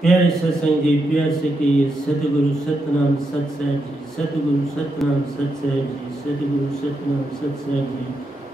प्यारे सत्संग जी, प्यार से कहिए, सतगुरु सतनाम सत साहिब जी, सतगुरु सतनाम सत साहिब जी, सतगुरु सतनाम सत साहिब जी।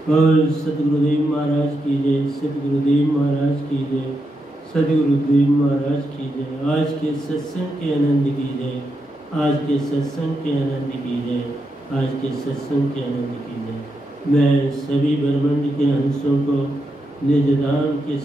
बोल सतगुरुदेव महाराज की जय, सतगुरुदेव महाराज की जय, सतगुरुदेव महाराज की जय। आज के सत्संग के आनंद की जय, आज के सत्संग के आनंद की जय, आज के सत्संग के आनंद की जय। मैं सभी ब्रह्मांड के हंसों को निज धाम के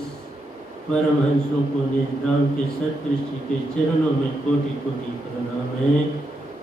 परमहंसों को निज धाम के सतपृष्ठ के चरणों में कोटि कोटि प्रणाम है।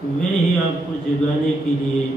वे ही आपको जगाने के लिए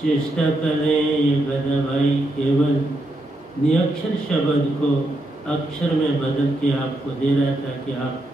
चेष्टा कर रहे हैं। ये गदा भाई केवल निरक्षर शब्द को अक्षर में बदल के आपको दे रहा है ताकि आप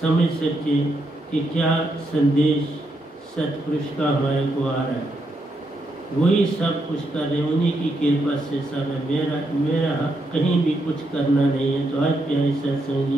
समझ सकें कि क्या संदेश सतपुरुष का हमारे को आ रहा है। वही सब कुछ कर रहे उन्हीं की कृपा से सब है। मेरा मेरा हक कहीं भी कुछ करना नहीं है। तो आज प्यारे सत्संग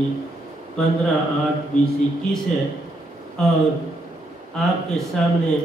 पंद्रह आठ बीस इक्कीस है और आपके सामने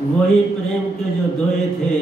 वही प्रेम के जो दोए थे,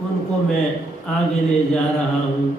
उनको मैं आगे ले जा रहा हूँ।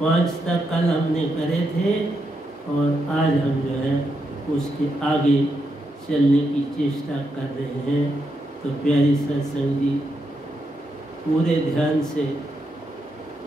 पाँच तक कल हमने करे थे और आज हम जो है उसके आगे चलने की चेष्टा कर रहे हैं तो प्यारी सत्संग जी पूरे ध्यान से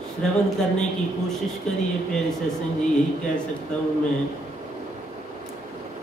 श्रवण करने की कोशिश करिए, प्यारी सत्संग जी यही कह सकता हूँ मैं।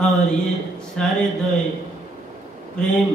और ये सारे द्वय प्रेम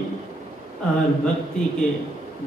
और भक्ति के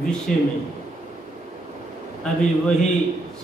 विषय में। अभी वही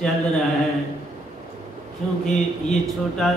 चल रहा है, क्योंकि ये छोटा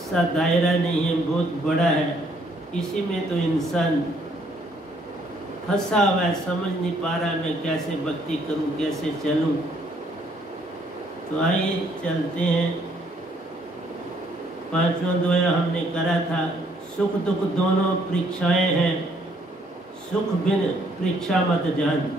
सा दायरा नहीं है, बहुत बड़ा है। इसी में तो इंसान फंसा हुआ है समझ नहीं पा रहा मैं कैसे भक्ति करूँ, कैसे चलूँ। तो आइए चलते हैं। पांचवा द्वया हमने करा था, सुख दुख दोनों परीक्षाएँ हैं। सुख बिन परीक्षा मत जान।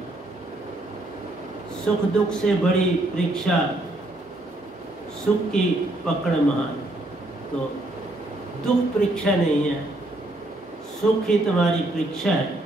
सुख दुख से बड़ी परीक्षा, सुख की पकड़ महान। तो दुख परीक्षा नहीं है सुख ही तुम्हारी परीक्षा है,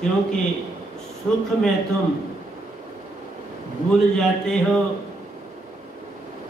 क्योंकि सुख में तुम भूल जाते हो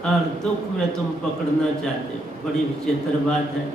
और दुख में तुम पकड़ना चाहते हो। बड़ी विचित्र बात है।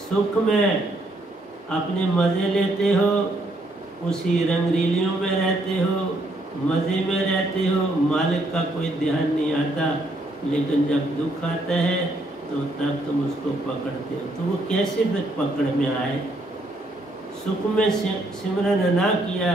सुख में अपने मज़े लेते हो, उसी रंगरीलियों में रहते हो, मज़े में रहते हो, मालिक का कोई ध्यान नहीं आता, लेकिन जब दुख आता है तो तब तुम उसको पकड़ते हो। तो वो कैसे फिर पकड़ में आए? सुख में सिमरन ना किया,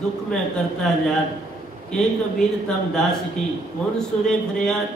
दुख में करता जात एक कबीर तम दास की, कौन सुरे फरियाद?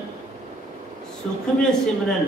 सुख में सिमरन,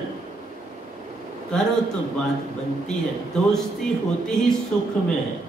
करो तो बात बनती है। दोस्ती होती ही सुख में है।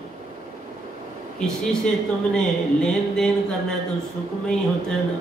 किसी से तुमने लेन देन करना है तो सुख में ही होता है ना।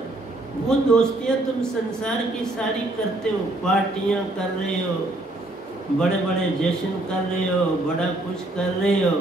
वो दोस्तियाँ तुम संसार की सारी करते हो, पार्टियाँ कर रहे हो बड़े बड़े जश्न कर रहे हो, बड़ा कुछ कर रहे हो,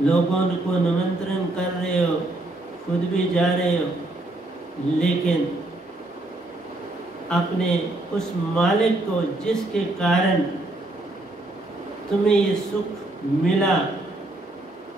लोगों को निमंत्रण कर रहे हो, खुद भी जा रहे हो, लेकिन अपने उस मालिक को जिसके कारण तुम्हें ये सुख मिला,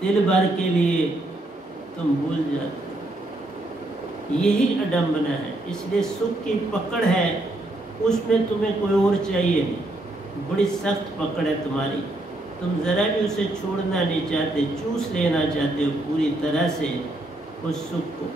दिल भर के लिए तुम भूल जाते यही अडम्बना है। इसलिए सुख की पकड़ है, उसमें तुम्हें कोई और चाहिए नहीं। बड़ी सख्त पकड़ है तुम्हारी। तुम ज़रा भी उसे छोड़ना नहीं चाहते, चूस लेना चाहते हो पूरी तरह से उस सुख को।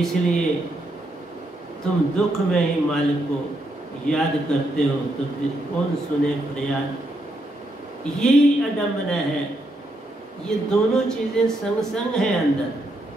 इसलिए तुम दुख में ही मालिक को याद करते हो तो फिर कौन सुने फरियाद यही अडम्बना है। ये दोनों चीज़ें संग संग हैं अंदर।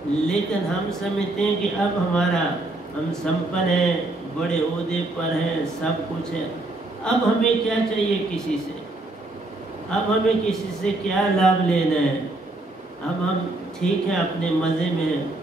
लेकिन हम समझते हैं कि अब हमारा, हम संपन्न हैं, बड़े ओहदे पर हैं, सब कुछ है। अब हमें क्या चाहिए किसी से? अब हमें किसी से क्या लाभ लेना है? अब हम ठीक है, अपने मज़े में हैं।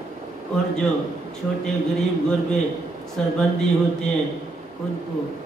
और जो छोटे गरीब गुरबे सरबंदी होते हैं, उनको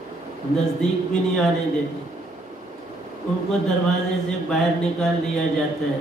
नज़दीक भी नहीं आने देते। उनको दरवाजे से बाहर निकाल लिया जाता है।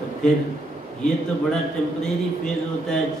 तो फिर ये तो बड़ा टेम्परेरी फ़ेज़ होता है।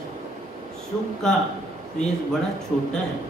सुख का फ़ेज़ बड़ा छोटा है।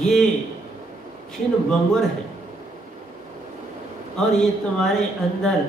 ये क्षीण बंगुर है। और ये तुम्हारे अंदर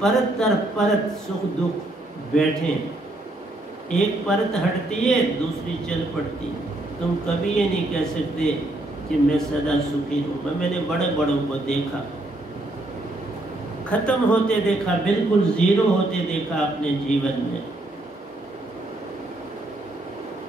परत दर परत सुख दुख बैठे एक परत हटती है, दूसरी चल पड़ती है। तुम कभी ये नहीं कह सकते कि मैं सदा सुखी हूँ। मैंने बड़े बड़ों को देखा। खत्म होते देखा, बिल्कुल ज़ीरो होते देखा अपने जीवन में।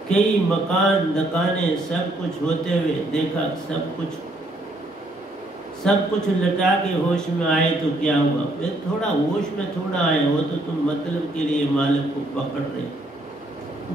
कई मकान दकाने सब कुछ होते हुए देखा, सब कुछ सब कुछ लटा के होश में आए तो क्या हुआ? फिर थोड़ा होश में थोड़ा आए हो तो तुम मतलब के लिए मालिक को पकड़ रहे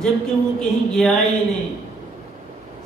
जबकि वो कहीं गया ही नहीं।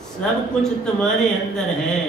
सब कुछ तुम्हारे अंदर है।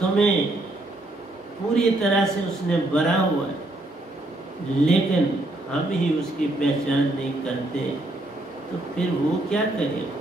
तुम्हें पूरी तरह से उसने भरा हुआ है। लेकिन हम ही उसकी पहचान नहीं करते तो फिर वो क्या करेगा?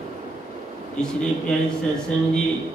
इसलिए प्यारे सत्संग जी,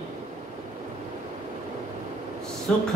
सुख,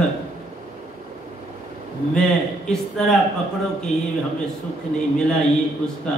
मैं इस तरह पकड़ो कि ये हमें सुख नहीं मिला, ये उसका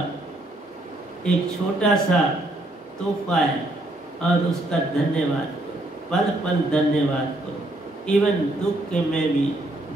एक छोटा सा तोहफा है और उसका धन्यवाद करो पल पल धन्यवाद करो। इवन दुख के में भी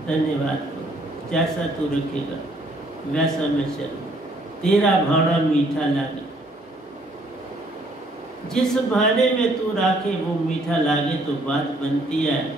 धन्यवाद करो। जैसा तू रखेगा, वैसा मैं चलूँ। तेरा भाड़ा मीठा लागे। जिस भाने में तू राखे, वो मीठा लागे तो बात बनती है।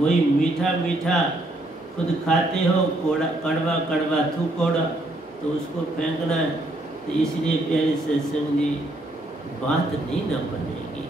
वही मीठा मीठा खुद खाते हो, कोड़ा, कड़वा कड़वा थू कोड़ा तो उसको फेंकना है। तो इसलिए प्यारे सत्संग जी बात नहीं न बनेगी।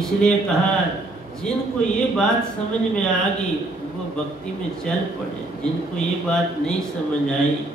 इसलिए कहा जिनको ये बात समझ में आ गई, वो भक्ति में चल पड़े। जिनको ये बात नहीं समझ आई,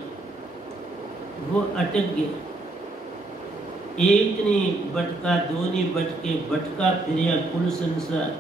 वो अटक गए। एक नहीं बटका, दो नहीं बटके, बटका, फिर कुल संसार,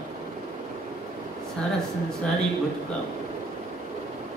सारा संसार ही भटका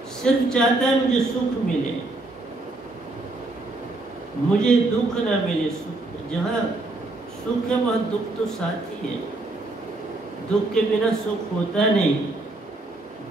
सिर्फ़ चाहता है मुझे सुख मिले। मुझे दुख ना मिले, सुख। जहाँ सुख है, वह दुख तो साथ ही है। दुख के बिना सुख होता नहीं।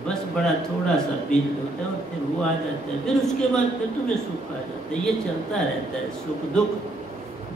बस बड़ा थोड़ा सा फील होता है और फिर वो आ जाता है। फिर उसके बाद फिर तुम्हें सुख आ जाता है। ये चलता रहता है। सुख दुख।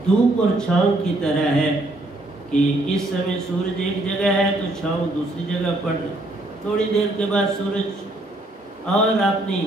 धूप और छाँव की तरह है कि इस समय सूरज एक जगह है तो छाँव दूसरी जगह पड़ थोड़ी देर के बाद सूरज और अपनी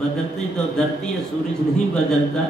बदलती तो धरती है, सूरज नहीं बदलता।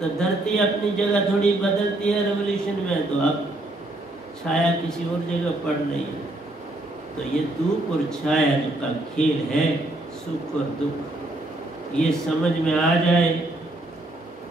तो धरती अपनी जगह थोड़ी बदलती है रेवोल्यूशन में तो अब छाया किसी और जगह पड़ रही है। तो ये धूप और छाया जो का खेल है सुख और दुख। ये समझ में आ जाए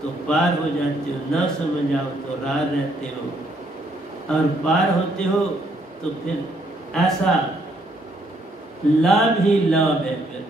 तो पार हो जाते हो, न समझ आओ तो रार रहते हो। और पार होते हो तो फिर ऐसा लाभ ही लाभ है फिर।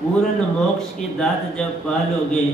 पूर्ण मोक्ष की दात जब पालोगे,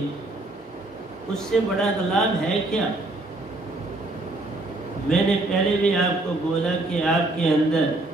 उससे बड़ा लाभ है क्या? मैंने पहले भी आपको बोला कि आपके अंदर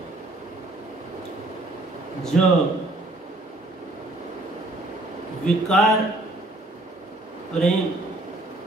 जो विकार, प्रेम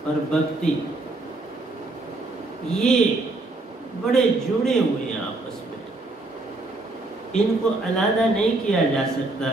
और भक्ति, ये बड़े जुड़े हुए हैं आपस में। इनको अलादा नहीं किया जा सकता।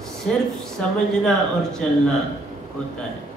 सिर्फ़ समझना और चलना होता है।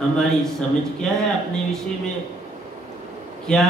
हमारी समझ क्या है अपने विषय में? क्या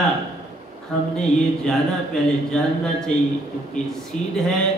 हमने ये जाना, पहले जानना चाहिए? क्योंकि सीड है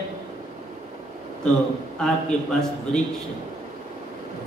तो आपके पास वृक्ष है।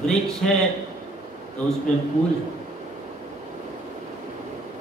वृक्ष है तो उसमें फूल है।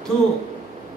तो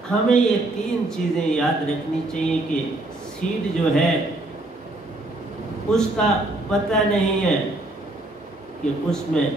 हमें ये तीन चीज़ें याद रखनी चाहिए कि सीड जो है, उसका पता नहीं है कि उसमें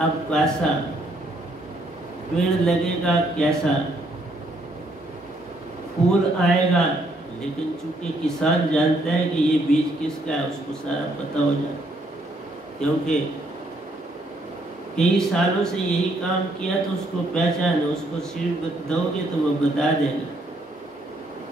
अब कैसा? पेड़ लगेगा कैसा? फूल आएगा, लेकिन चूँकि किसान जानता है कि ये बीज किसका है, उसको सारा पता हो जाए। क्योंकि कई सालों से यही काम किया तो उसको पहचान, उसको सीट दोगे तो वो बता देगा।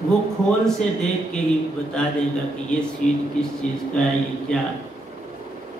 वो खोल से देख के ही बता देगा कि ये सीट किस चीज़ का है, ये क्या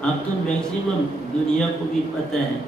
अब तो मैक्सिमम दुनिया को भी पता है,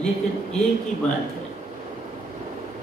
लेकिन एक ही बात है,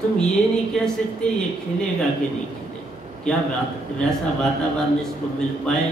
तुम ये नहीं कह सकते ये खिलेगा कि नहीं खिले क्या बात, वैसा वातावरण इसको मिल पाए?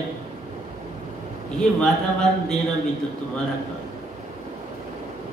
ये वातावरण देना भी तो तुम्हारा काम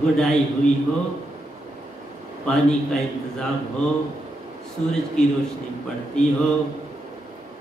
गुडाई हुई हो, पानी का इंतज़ाम हो, सूरज की रोशनी पड़ती हो,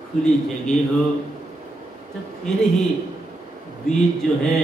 खुली जगह हो तो फिर ही बीज जो है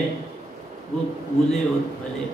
वो फूले और फले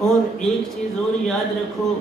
और एक चीज़ और याद रखो,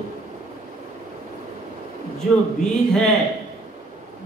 जो बीज है,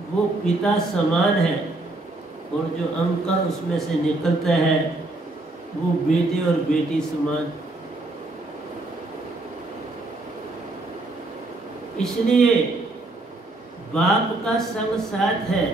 वो पिता समान है, और जो अंकर उसमें से निकलता है, वो बेटे और बेटी समान। इसलिए बाप का संग साथ है।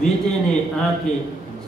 बेटे ने आके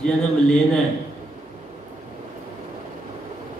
जन्म लेना है।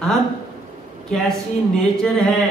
अब कैसी नेचर है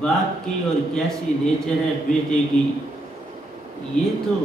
बाप की और कैसी नेचर है बेटे की, ये तो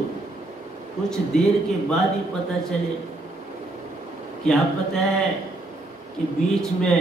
कुछ देर के बाद ही पता चले। क्या पता है कि बीच में,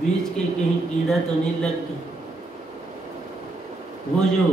बीच के कहीं कीड़ा तो नहीं लग गया। वो जो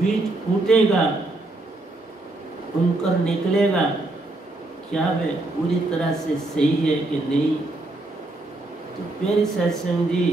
बीज फूटेगा उनकर निकलेगा। क्या वह पूरी तरह से सही है कि नहीं? तो फिर सत्संग जी,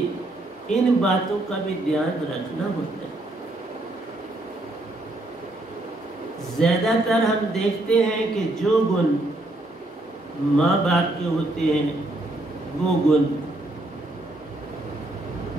इन बातों का भी ध्यान रखना होता है। ज़्यादातर हम देखते हैं कि जो गुण माँ बाप के होते हैं, वो गुण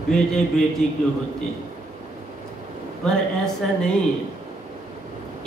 बेटे बेटी के होते हैं। पर ऐसा नहीं है।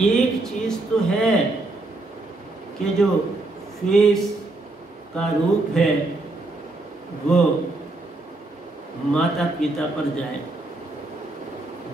एक चीज़ तो है कि जो फेस का रूप है, वो माता पिता पर जाए।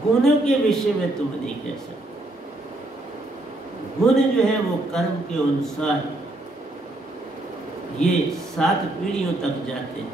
गुणों के विषय में तुम नहीं कह सकते। गुण जो है वो कर्म के अनुसार ये सात पीढ़ियों तक जाते हैं।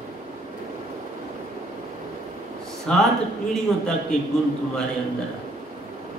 सात पीढ़ियों तक के गुण तुम्हारे अंदर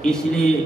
इसलिए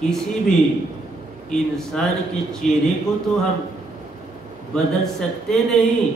किसी भी इंसान के चेहरे को तो हम बदल सकते नहीं,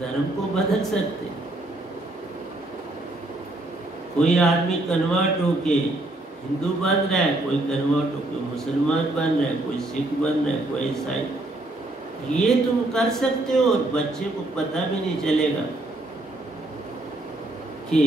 धर्म को बदल सकते। कोई आदमी कन्वर्ट होके हिंदू बन रहा है, कोई कन्वर्ट होके मुसलमान बन रहा है, कोई सिख बन रहा है, कोई ईसाई। ये तुम कर सकते हो और बच्चे को पता भी नहीं चलेगा कि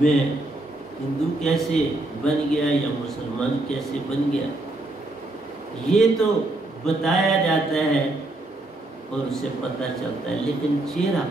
मैं हिंदू कैसे बन गया या मुसलमान कैसे बन गया? ये तो बताया जाता है और उसे पता चलता है, लेकिन चेहरा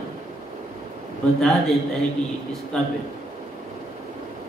बता देता है कि ये किसका बेटा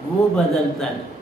वो बदलता है।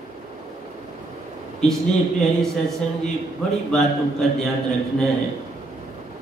इसलिए प्यारे सत्संग जी, बड़ी बातों का ध्यान रखना है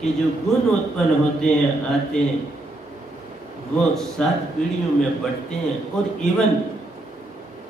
कि जो गुण उत्पन्न होते हैं, आते हैं, वो सात पीढ़ियों में बढ़ते हैं और इवन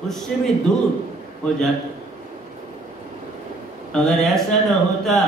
उससे भी दूर हो जाते। अगर ऐसा ना होता,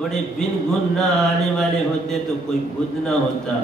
बड़े बिन गुण ना आने वाले होते तो कोई बुद्ध ना होता,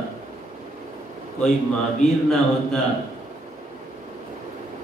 कोई महावीर ना होता,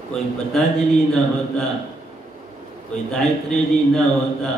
कोई पतंजलि ना होता, कोई दायित्रे जी ना होता,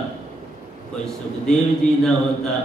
कोई सुखदेव जी ना होता,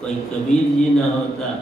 कोई कबीर जी ना होता,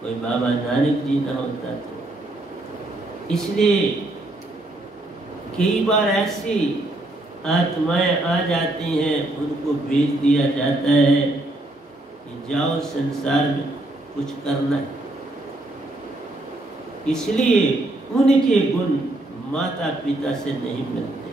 कोई बाबा नानक जी ना होता। तो इसलिए कई बार ऐसी आत्माएँ आ जाती हैं, उनको भेज दिया जाता है कि जाओ संसार में कुछ करना है। इसलिए उनके गुण माता पिता से नहीं मिलते।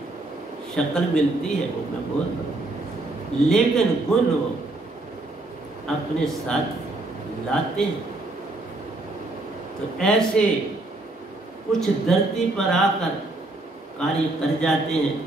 शक्ल मिलती है, वो मैं बोल रहा लेकिन गुण वो अपने साथ लाते हैं। तो ऐसे कुछ धरती पर आकर कार्य कर जाते हैं,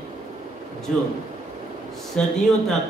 जो सदियों तक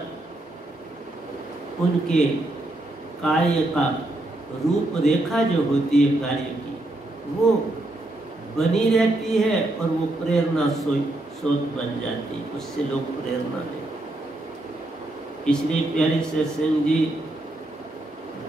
उनके कार्य का रूप रेखा जो होती है कार्य की, वो बनी रहती है और वो प्रेरणा स्रोत बन जाती है, उससे लोग प्रेरणा लेते इसलिए प्यारे सत्संग जी,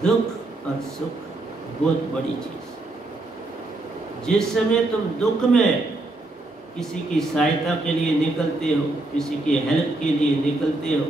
दुख और सुख बहुत बड़ी चीज़। जिस समय तुम दुख में किसी की सहायता के लिए निकलते हो, किसी की हेल्प के लिए निकलते हो,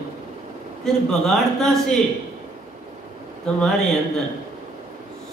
फिर बगाड़ता से तुम्हारे अंदर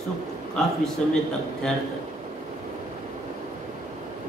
सुख काफ़ी समय तक ठहरता।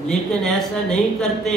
लेकिन ऐसा नहीं करते,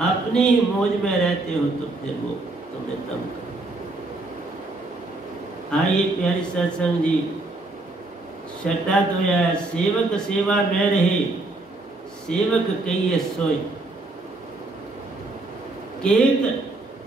अपनी ही मौज में रहते हो तो फिर वो तुम्हें दम कर। आइए प्यारी सत्संग जी छठा तो सेवक सेवा में रहे। सेवक कही सोए के,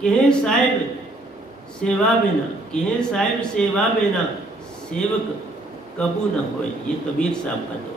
कहे साहेब, सेवा बिना कि साहिब, सेवा बिना सेवक कबू न हो ये कबीर साहब का दो।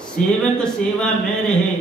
सेवक सेवा में रहे,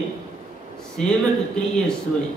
सेवक कहिए सोए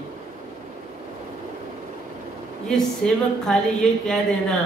ये सेवक खाली ये कह देना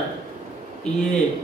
कि ये,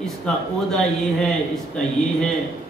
इसका ओदा ये है, इसका ये है।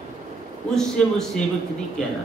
उससे वो सेवक नहीं कहना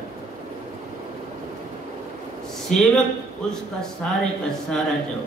सेवक उसका सारे का सारा जो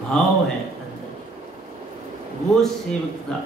भाव है अंदर, वो सेवक का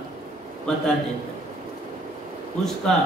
पता देता उसका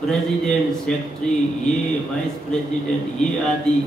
प्रेसिडेंट, सेक्रेटरी, ये वाइस प्रेसिडेंट, ये आदि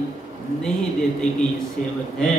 नहीं देते कि ये सेवक है।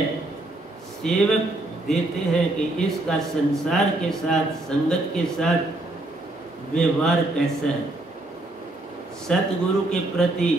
सेवक देते हैं कि इसका संसार के साथ, संगत के साथ व्यवहार कैसा है? सतगुरु के प्रति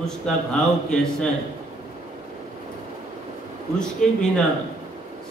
उसका भाव कैसा है? उसके बिना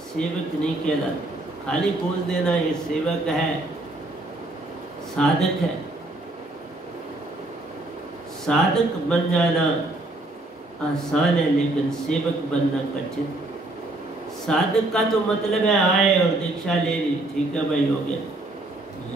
सेवक नहीं कहलाता खाली बोल देना ये सेवक है, साधक है। साधक बन जाना आसान है, लेकिन सेवक बनना कठिन। साधक का तो मतलब है आए और दीक्षा ले ली, ठीक है भाई, हो गया।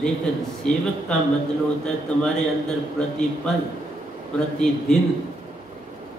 लेकिन सेवक का मतलब होता है तुम्हारे अंदर प्रतिपल, प्रतिदिन।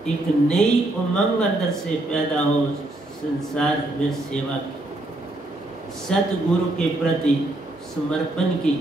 एक नई उमंग अंदर से पैदा हो संसार में सेवा की। सतगुरु के प्रति समर्पण की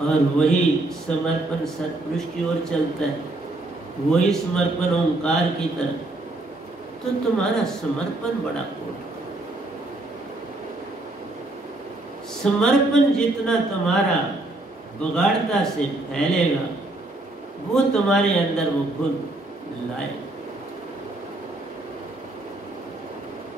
और वही समर्पण सतपुरुष की ओर चलता है। वही समर्पण ओंकार की तरह। तो तुम्हारा समर्पण बड़ा कोट समर्पण जितना तुम्हारा बगाड़ता से फैलेगा, वो तुम्हारे अंदर वो खुद लाए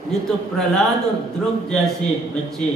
नहीं तो प्रहलाद और ध्रुव जैसे बच्चे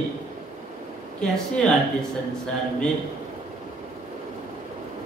कैसे आते संसार में?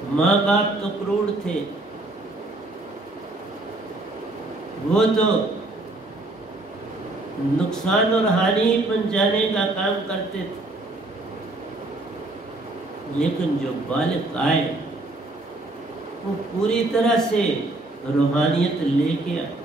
माँ बाप तो क्रूर थे। वो तो नुकसान और हानि पहुँचाने का काम करते थे। लेकिन जो बालक आए, वो पूरी तरह से रूहानियत लेके आए।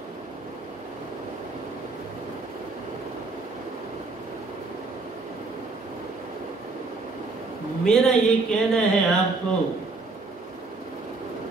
मेरा ये कहना है आपको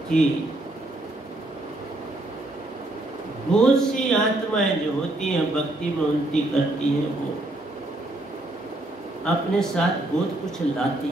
कि बहुत सी आत्माएँ जो होती हैं, भक्ति में उन्नति करती हैं, वो अपने साथ बहुत कुछ लाती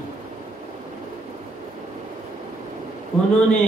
उन्होंने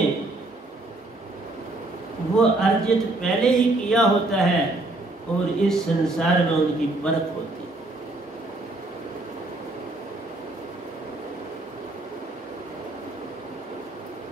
वो अर्जित पहले ही किया होता है और इस संसार में उनकी परख होती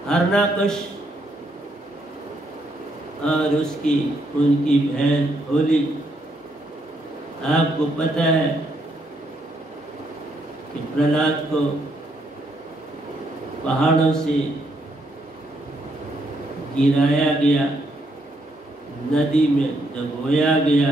हरनाकश, और उसकी, उनकी बहन होली, आपको पता है कि प्रहलाद को पहाड़ों से गिराया गया, नदी में दबोया गया,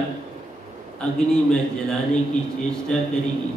अग्नि में जलाने की चेष्टा करेगी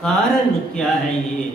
कारण क्या है ये?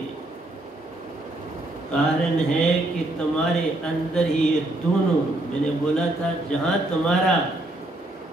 कारण है कि तुम्हारे अंदर ही ये दोनों, मैंने बोला था, जहाँ तुम्हारा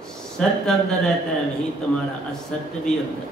सत्य अंदर रहता है, वहीं तुम्हारा असत्य भी अंदर।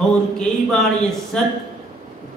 और कई बार ये सत्य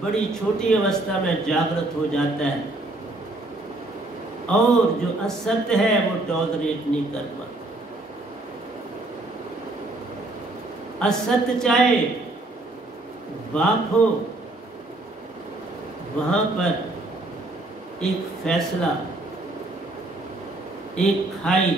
बड़ी छोटी अवस्था में जागृत हो जाता है। और जो असत्य है, वो टॉलरेट नहीं कर पाता। असत्य चाहे बाप हो, वहाँ पर एक फैसला, एक खाई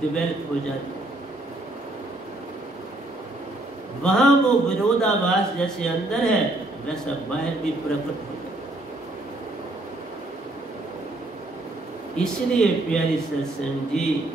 डिवेल्प हो जाती वहाँ वो विरोधाभास जैसे अंदर है वैसा बाहर भी प्रकट हो इसलिए प्यारी सत्संग जी,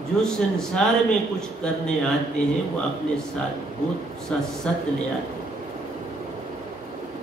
जो संसार में कुछ करने आते हैं, वो अपने साथ बहुत सा सत्य ले आते हैं।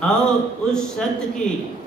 और उस सत्य की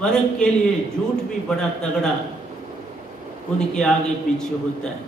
परख के लिए झूठ भी बड़ा तगड़ा उनके आगे पीछे होता है।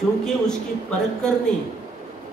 क्योंकि उसकी परख करनी,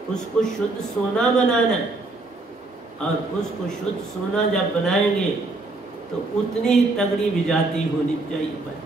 उसको शुद्ध सोना बनाना और उसको शुद्ध सोना जब बनाएँगे तो उतनी ही तगड़ी विजाति होनी चाहिए पर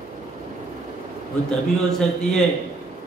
वो तभी हो सकती है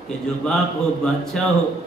कि जो बाप हो, बादशाह हो,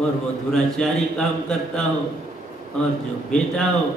और वो दुराचारी काम करता हो, और जो बेटा हो,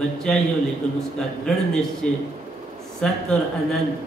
बच्चा ही हो, लेकिन उसका दृढ़ निश्चय सत्य और आनंद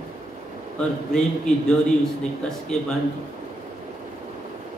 और प्रेम की डोरी उसने कस के बांधी।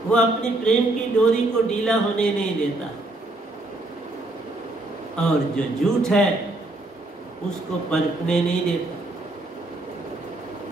वो अपनी प्रेम की डोरी को ढीला होने नहीं देता। और जो झूठ है, उसको पनपने नहीं देता।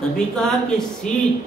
तभी कहा कि सीट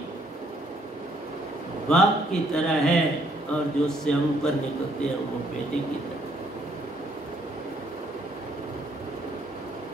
बाप की तरह है और जो उससे हम ऊपर निकलते हैं, वो बेटे की तरह।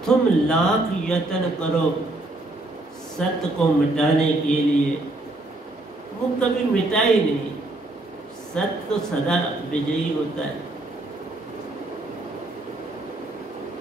तुम लाख यत्न करो सत्य को मिटाने के लिए। वो कभी मिटा ही नहीं। सत्य तो सदा विजयी होता है।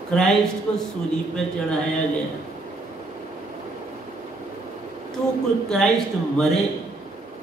क्राइस्ट को सूली पर चढ़ाया गया। तो कोई क्राइस्ट मरे,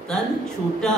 तन छूटा,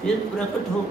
फिर प्रकट हो,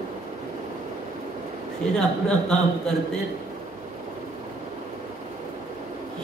फिर अपना काम करते।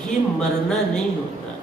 ये मरना नहीं होता।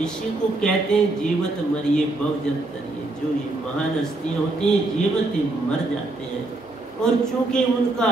इसी को कहते हैं जीवत मरिए, बहुजन तरिए। जो ये महान हस्तियाँ होती हैं, जीवत ही मर जाते हैं। और चूँकि उनका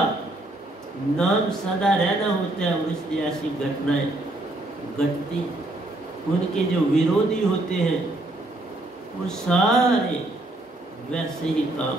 नाम सदा रहना होता है, और इसलिए ऐसी घटनाएँ घटती उनके जो विरोधी होते हैं, वो सारे वैसे ही काम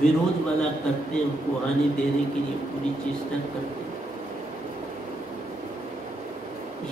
विरोध वाला करते हैं, उनको हानि देने के लिए पूरी चेष्टा करते हैं।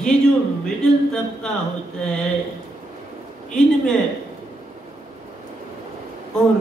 ये जो मिडिल तबका होता है, इनमें और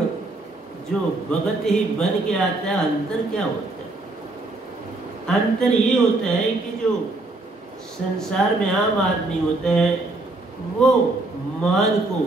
जो भगत ही बन के आता है, अंतर क्या होता है? अंतर ये होता है कि जो संसार में आम आदमी होता है, वो मान को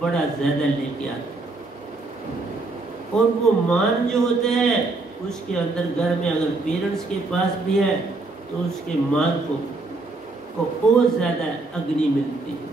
बड़ा ज़्यादा लेके आता है। और वो मान जो होते हैं, उसके अंदर घर में अगर पेरेंट्स के पास भी है तो उसके मान को को और ज़्यादा अग्नि मिलती है।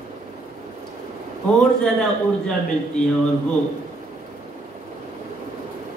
और ज़्यादा ऊर्जा मिलती है और वो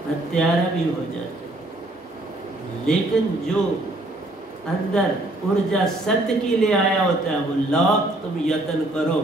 हत्यारा भी हो जाता हैं। लेकिन जो अंदर ऊर्जा सत्य के लिए आया होता है, वो लाख तुम यत्न करो,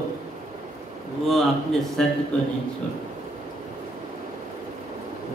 वो अपने सत्य को नहीं छोड़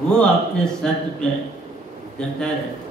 वो अपने सत्य पे डटा रहता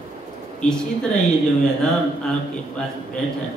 इसी तरह ये जो नाम आपके पास बैठा है,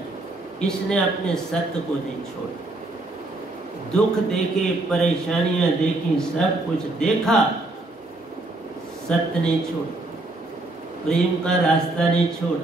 इसने अपने सत्य को नहीं छोड़ा। दुख देखे, परेशानियाँ देखी, सब कुछ देखा सत्य नहीं छोड़। प्रेम का रास्ता नहीं छोड़।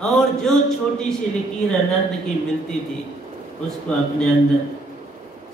और जो छोटी सी लकीर आनंद की मिलती थी, उसको अपने अंदर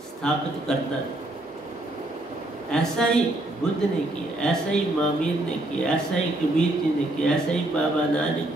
स्थापित करता था। ऐसा ही बुद्ध ने किया, ऐसा ही मामीर ने किया, ऐसा ही कबीर जी ने किया, ऐसा ही बाबा नानक,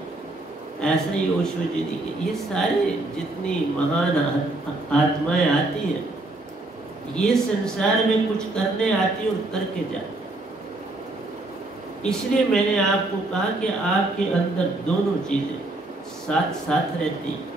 ऐसा ही ओशो जी की ये सारे जितनी महान आत्माएँ आती हैं, ये संसार में कुछ करने आती और करके जाती इसलिए मैंने आपको कहा कि आपके अंदर दोनों चीज़ें साथ साथ रहती हैं।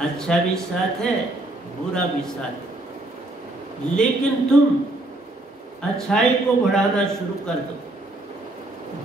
अच्छा भी साथ है, बुरा भी साथ है। लेकिन तुम अच्छाई को बढ़ाना शुरू कर दो।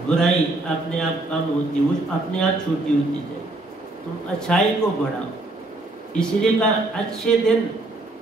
बुराई अपने आप कम होती, वो अपने आप छोटी होती जाए। तुम अच्छाई को बढ़ाओ। इसलिए कहा, अच्छे दिन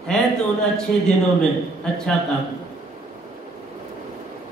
है तो उन अच्छे दिनों में अच्छा काम करो।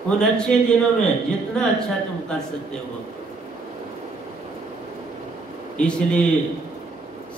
उन अच्छे दिनों में जितना अच्छा तुम कर सकते हो। इसलिए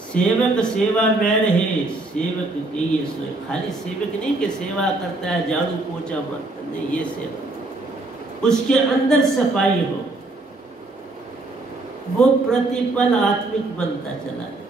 सेवक सेवा में रहे सेवक के ये खाली सेवक नहीं कि सेवा करता है, झाड़ू पोछा मारता नहीं, ये सेवक उसके अंदर सफ़ाई हो। वो प्रतिपल आत्मिक बनता चला जाए।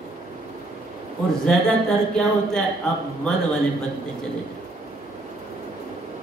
और ज़्यादातर क्या होता है, आप मन वाले बनते चले जाए।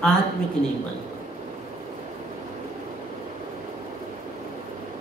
आत्मिक नहीं बन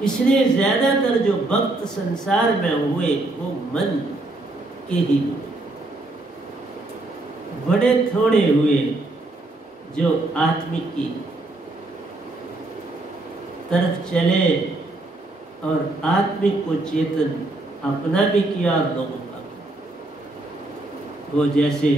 इसलिए ज़्यादातर जो भक्त संसार में हुए, वो मन के ही हुए। बड़े थोड़े हुए जो आत्मिक की तरफ़ चले और आत्मिक को चेतन अपना भी किया और लोगों का वो जैसे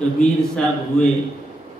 कबीर साहब हुए,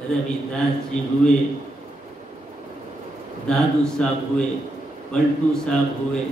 रविदास जी हुए, दादू साहब हुए पलटू साहब हुए,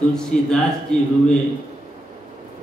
तुलसीदास जी हुए,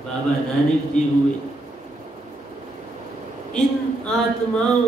बाबा नानक जी हुए। इन आत्माओं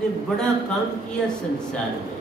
ने बड़ा काम किया संसार में।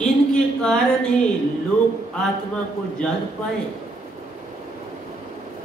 इनके कारण ही लोग आत्मा को जान पाए।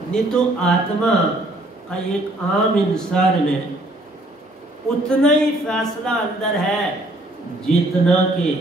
नहीं तो आत्मा का एक आम इंसान में उतना ही फैसला अंदर है। जितना के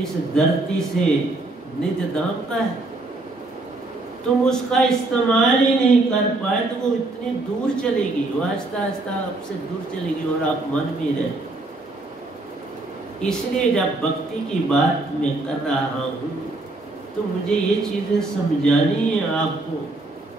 इस धरती से निज दाम का है। तुम उसका इस्तेमाल ही नहीं कर पाए तो वो इतनी दूर चलेगी। वो आस्ता आस्ता आपसे दूर चलेगी और आप मन भी रहे। इसलिए जब भक्ति की बात मैं कर रहा हूँ तो मुझे ये चीज़ें समझानी है आपको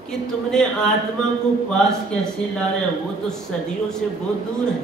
कि तुमने आत्मा को पास कैसे लाना है? वो तो सदियों से बहुत दूर है।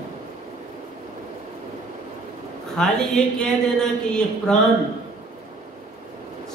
खाली ये कह देना कि ये प्राण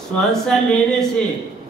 श्वासा लेने से,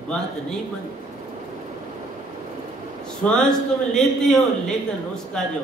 बात नहीं बनती श्वास तुम लेते हो, लेकिन उसका जो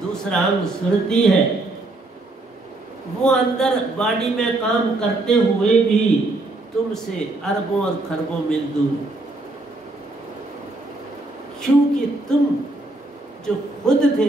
दूसरा अंग सुरती है, वो अंदर बॉडी में काम करते हुए भी तुमसे अरबों और खरबों मिल दूर। क्योंकि तुम जो खुद थे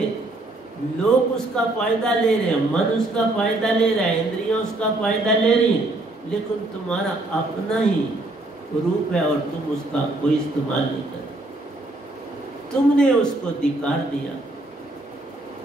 लोग उसका फ़ायदा ले रहे हैं, मन उसका फ़ायदा ले रहा है, इंद्रियाँ उसका फ़ायदा ले रही लेकिन तुम्हारा अपना ही रूप है और तुम उसका कोई इस्तेमाल नहीं कर तुमने उसको धिकार दिया,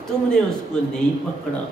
तुमने उसको नहीं पकड़ा।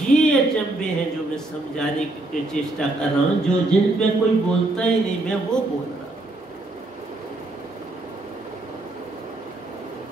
ये अचंबे हैं जो मैं समझाने की चेष्टा कर रहा हूँ, जो जिन पे कोई बोलता ही नहीं, मैं वो बोल रहा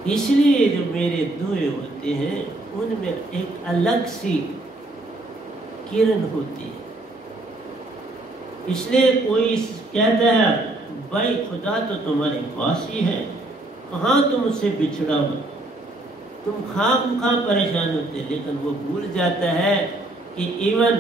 इसलिए जो मेरे दुए होते हैं, उनमें एक अलग सी किरण होती है। इसलिए कोई कहता है, भाई, खुदा तो तुम्हारे पास ही है। कहाँ तुम उससे बिछड़ा हो तुम खाम खा परेशान होते लेकिन वो भूल जाता है कि इवन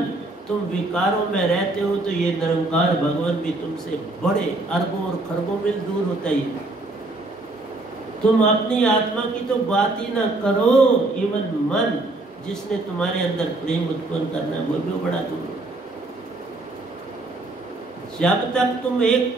तुम विकारों में रहते हो तो ये निरंकार भगवान भी तुमसे बड़े अरबों और खरबों में दूर होता ही। तुम अपनी आत्मा की तो बात ही ना करो इवन मन, जिसने तुम्हारे अंदर प्रेम उत्पन्न करना है, वो भी बड़ा दूर जब तक तुम एक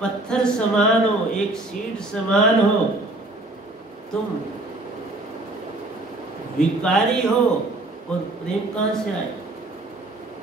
पत्थर समान हो, एक सीड समान हो, तुम विकारी हो और प्रेम कहाँ से आए?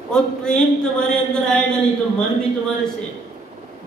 और प्रेम तुम्हारे अंदर आएगा नहीं तो मन भी तुम्हारे से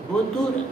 बहुत दूर है।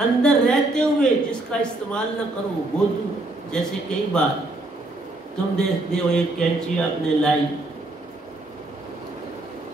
अंदर रहते हुए जिसका इस्तेमाल ना करो बहुत दूर जैसे कई बार तुम देखते हो, एक कैंची आपने लाई।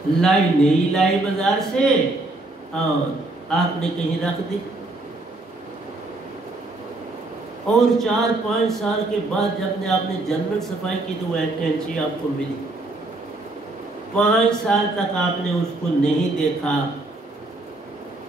लाई नहीं, लाई बाज़ार से, और आपने कहीं रख दी। और चार, पाँच साल के बाद जब ने आपने जनरल सफ़ाई की तो वह कैंची आपको मिली। पाँच साल तक आपने उसको नहीं देखा।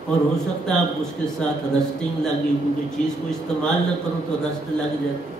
और हो सकता है आप उसके साथ रस्टिंग लगी क्योंकि चीज़ को इस्तेमाल ना करो तो रस्ट लग जाती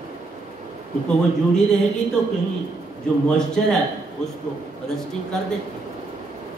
क्योंकि वो जुड़ी रहेगी तो कहीं जो मॉइस्चर है, उसको रस्टिंग कर देती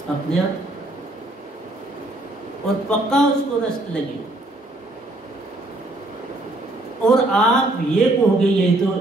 अपने आप। और पक्का उसको रस्ट लगी और आप ये कहोगे यही तो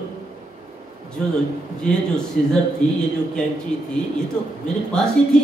जो, ये जो सीजर थी, ये जो कैंची थी, ये तो मेरे पास ही थी।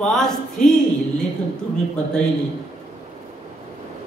पास थी, लेकिन तुम्हें पता ही नहीं।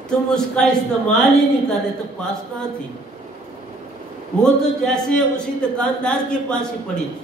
तुम उसका इस्तेमाल ही नहीं कर रहे तो पास कहाँ थी? वो तो जैसे उसी दुकानदार के पास ही पड़ी थी।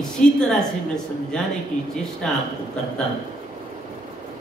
इसी तरह से मैं समझाने की चेष्टा आपको करता हूँ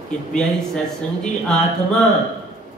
कि प्यारी सत्संग जी, आत्मा,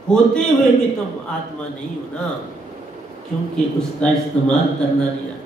होते हुए भी तुम आत्मा नहीं हो ना, क्योंकि उसका इस्तेमाल करना नहीं आता।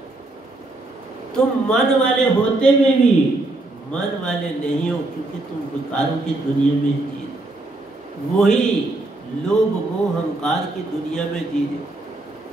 तुम मन वाले होते हुए भी, मन वाले नहीं हो, क्योंकि तुम विकारों की दुनिया में जी रहे वही लोभ मोह अहंकार की दुनिया में जी रहे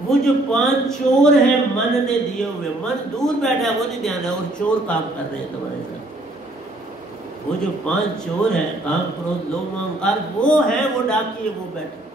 वो जो पाँच चोर है, मन ने दिए हुए, मन दूर बैठा है, वो नहीं ध्यान है और चोर काम कर रहे हैं तुम्हारे साथ। वो जो पाँच चोर है, काम क्रोध लोभ अहंकार, वो है, वो डाकी है, वो बैठे।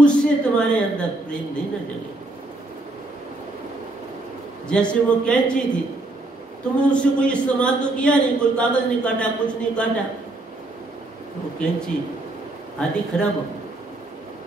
उससे तुम्हारे अंदर प्रेम नहीं ना जगे जैसे वो कैंची थी। तुमने उससे कोई इस्तेमाल तो किया नहीं, कोई कागज़ नहीं काटा, कुछ नहीं काटा। तो कैंची आदि खराब हो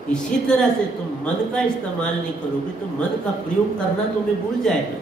इसी तरह से तुम मन का इस्तेमाल नहीं करोगे तो मन का प्रयोग करना तुम्हें भूल जाएगा।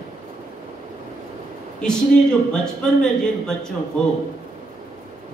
इसलिए जो बचपन में जिन बच्चों को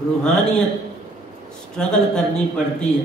रूहानियत स्ट्रगल करनी पड़ती है,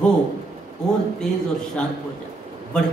वो और तेज और शार्प हो जाते बड़े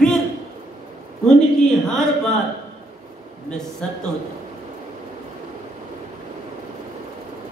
फिर उनकी हर बात में सत्य होता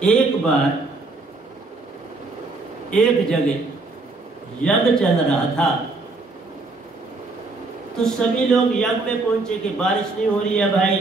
एक बार एक जगह यज्ञ चल रहा था तो सभी लोग यज्ञ में पहुँचे कि बारिश नहीं हो रही है भाई।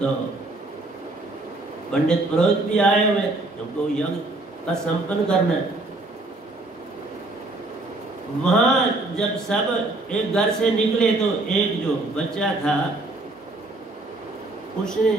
तो पंडित पुरोहित भी आए हुए क्योंकि यज्ञ का संपन्न करना है। वहाँ जब सब एक घर से निकले तो एक जो बच्चा था, उसने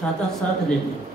छाता साथ ले लिया।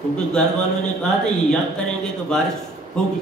क्योंकि घर वालों ने कहा था, ये यज्ञ करेंगे तो बारिश होगी।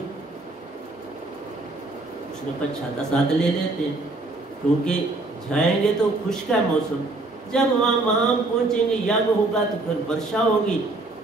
उसने कहा, छाता साथ ले लेते क्योंकि जाएँगे तो खुश का मौसम। जब वहाँ वहाँ पहुँचेंगे, यज्ञ होगा तो फिर वर्षा होगी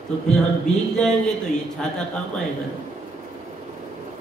तो फिर हम भीग जाएँगे तो ये छाता काम आएगा ना?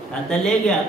छाता ले गया।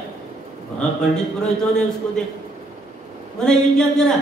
वहाँ पंडित पुरोहितों ने उसको देखा। बोला, ये क्या करा?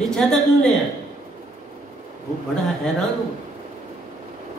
ये छाता क्यों ले वो बड़ा हैरान हुआ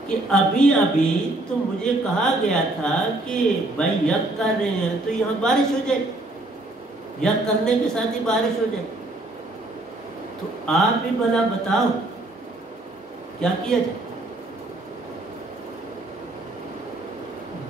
कि अभी अभी तो मुझे कहा गया था कि भाई यज्ञ कर रहे हैं तो यहाँ बारिश हो जाए। यज्ञ करने के साथ ही बारिश हो जाए। तो आप भी भला बताओ, क्या किया जाए?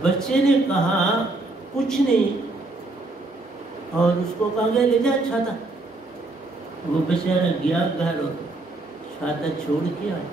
बच्चे ने कहा, कुछ नहीं और उसको कहा ले जा छाता। वो बेचारा गया घर और छाता छोड़ के आया।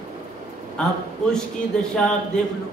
आप उसकी दशा आप देख लो।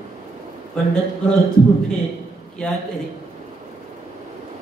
पंडित क्रोध पे क्या करे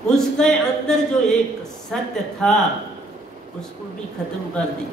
उसके अंदर जो एक सत्य था, उसको भी खत्म कर दी।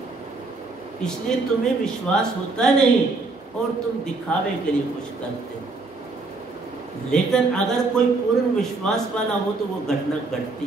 इसलिए तुम्हें विश्वास होता नहीं और तुम दिखावे के लिए कुछ करते हो। लेकिन अगर कोई पूर्ण विश्वास वाला हो तो वो घटना घटती।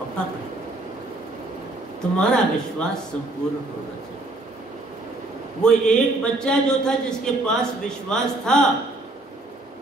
पक्का घटती तुम्हारा विश्वास संपूर्ण होना चाहिए वो एक बच्चा जो था जिसके पास विश्वास था,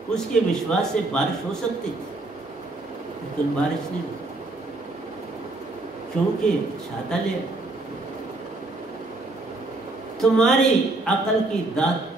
उसके विश्वास से बारिश हो सकती थी, लेकिन बारिश नहीं हुई। क्योंकि छाता ले तुम्हारी अकल की दात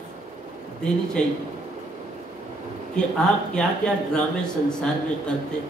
देनी चाहिए कि आप क्या क्या ड्रामे संसार में करते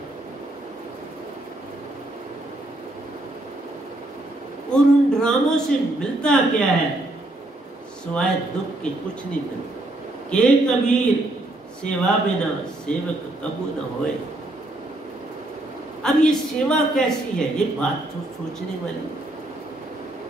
और उन ड्रामों से मिलता क्या है? स्वाय दुख के कुछ नहीं मिलता। के कबीर सेवा बिना सेवक कबू न होए। अब ये सेवा कैसी है? ये बात तो सोचने वाली।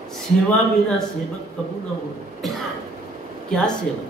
सेवा बिना सेवक कबू न हो क्या सेवा?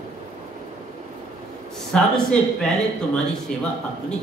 सबसे पहले तुम्हारी सेवा अपनी।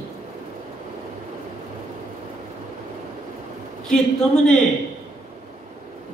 कि तुमने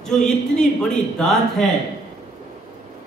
जो इतनी बड़ी दात है,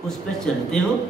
उस पर चलते हो।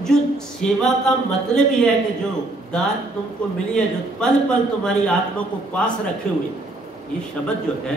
जो सेवा का मतलब ही है कि जो दात तुमको मिली है, जो पल पल तुम्हारी आत्मा को पास रखे हुए, ये शब्द जो है,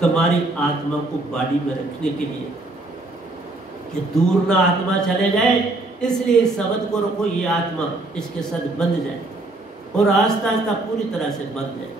तुम्हारी आत्मा को बाड़ी में रखने के लिए। कि दूर ना आत्मा चले जाए, इसलिए इस शब्द को रखो, ये आत्मा इसके साथ बंध जाए और आस्ता आस्ता पूरी तरह से बंध जाए।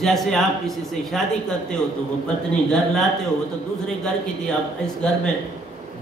जैसे आप किसी से शादी करते हो तो वो पत्नी घर लाते हो, वो तो दूसरे घर की थी। आप इस घर में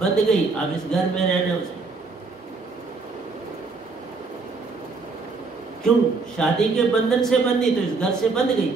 बंद गई, आप इस घर में रहने उसे क्यों? शादी के बंधन से बंधी तो इस घर से बंध गई।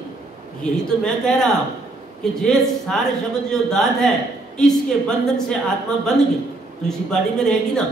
यही तो मैं कह रहा हूँ कि जे सारे शब्द जो दाद है, इसके बंधन से आत्मा बंध गई। तो इसी बाड़ी में रहेगी ना?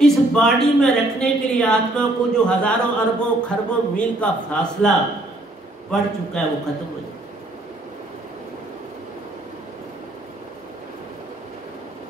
इस बाड़ी में रखने के लिए आत्मा को जो हज़ारों अरबों खरबों मील का फासला पड़ चुका है, वो खत्म हो जाए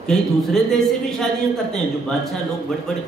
कई दूसरे देश से भी शादियाँ करते हैं, जो बादशाह लोग बड़े बड़े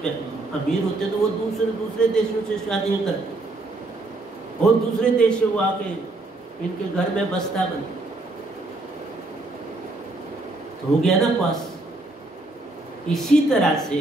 अमीर होते हैं तो वो दूसरे दूसरे देशों से शादियाँ करते हैं। और दूसरे देश से वो आके इनके घर में बसता बन तो हो गया ना पास। इसी तरह से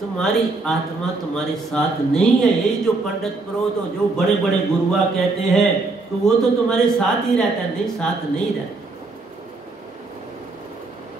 तुम्हारी आत्मा तुम्हारे साथ नहीं है। यही जो पंडित प्रोत जो बड़े बड़े गुरुआ कहते हैं तो वो तो तुम्हारे साथ ही रहता है। नहीं, साथ नहीं रहता।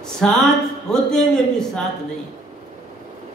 साथ होते हुए भी साथ नहीं।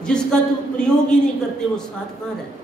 जिसका तुम प्रयोग ही नहीं करते, वो साथ कहाँ रहता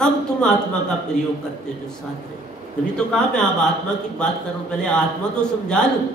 कब तुम आत्मा का प्रयोग करते जो साथ रहे? तभी तो कहा मैं आप आत्मा की बात करूँ, पहले आत्मा तो समझा लू।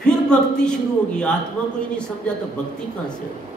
फिर भक्ति शुरू होगी। आत्मा को ही नहीं समझा तो भक्ति कहाँ से होगी?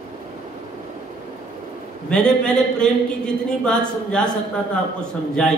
मैंने पहले प्रेम की जितनी बात समझा सकता था, आपको समझाई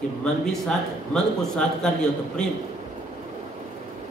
कि मन भी साथ मन को साथ कर लिया तो प्रेम।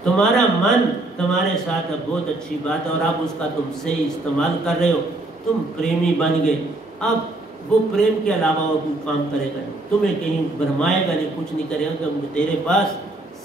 तुम्हारा मन तुम्हारे साथ है, बहुत अच्छी बात और आप उसका तुम सही इस्तेमाल कर रहे हो। तुम प्रेमी बन गए। अब वो प्रेम के अलावा और कोई काम करेगा नहीं। तुम्हें कहीं भरमाएगा नहीं, कुछ नहीं करेगा, क्योंकि तेरे पास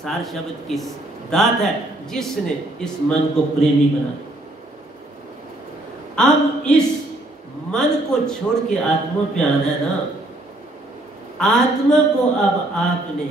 सार शब्द की दात है, जिसने इस मन को प्रेमी बना अब इस मन को छोड़ के आत्मा पे आना है ना, आत्मा को अब आपने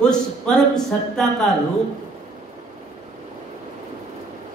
उस परम सत्ता का रूप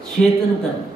चेतन करना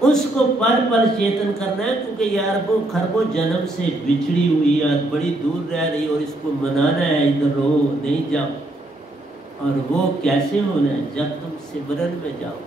उसको पल पल चेतन करना है, क्योंकि ये अरबों खरबों जन्म से बिछड़ी हुई है बड़ी दूर रह रही और इसको मनाना है, इधर रहो, नहीं जाओ। और वो कैसे होना है? जब तुम सिमरन में जाओ।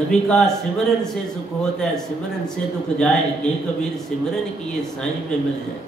तभी कहा सिमरन से सुख होता है, सिमरन से दुख जाए ये कबीर सिमरन की ये साई में मिल जाए।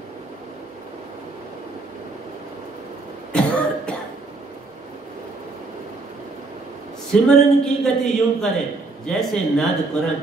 सिमरन की गति यूँ करे, जैसे नाद कुरन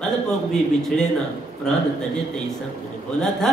पद पोक भी बिछड़े ना, प्राण तजे ते सबने बोला था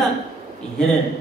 कि हिरण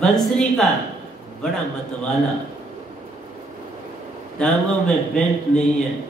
बंसरी का बड़ा मतवाला, टांगों में बेंट नहीं है।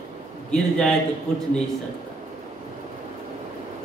गिर जाए तो कुछ नहीं सकता।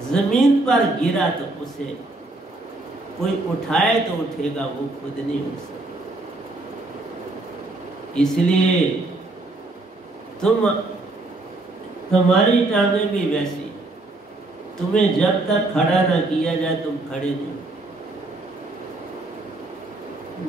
ज़मीन पर गिरा तो उसे कोई उठाए तो उठेगा, वो खुद नहीं उठ सकता। इसलिए तुम, तुम्हारी टांगे भी वैसी। तुम्हें जब तक खड़ा ना किया जाए, तुम खड़े नहीं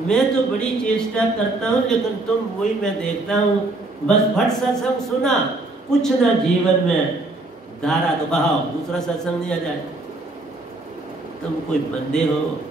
मैं तो बड़ी चेष्टा करता हूँ, लेकिन तुम वही मैं देखता हूँ। बस भट सत्संग सुना। कुछ ना जीवन में, धारा तो बहाओ, दूसरा सत्संग नहीं आ जाए। तुम कोई बंदे हो।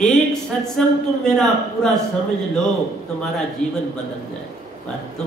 एक सत्संग तुम मेरा पूरा समझ लो, तुम्हारा जीवन बदल जाए। पर तुम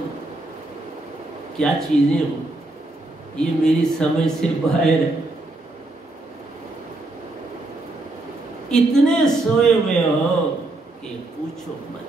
क्या चीज़ें हो? ये मेरी समझ से बाहर है। इतने सोए हुए हो कि पूछो मत।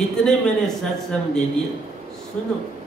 इतने मैंने सत्संग दे दिया सुनो।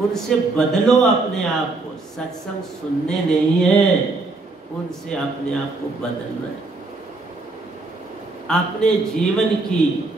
उनसे बदलो अपने आप को। सत्संग सुनने नहीं है, उनसे अपने आप को बदलना है। अपने जीवन की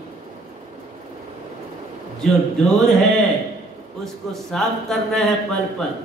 जो डोर है, उसको साफ़ करना है पल पल।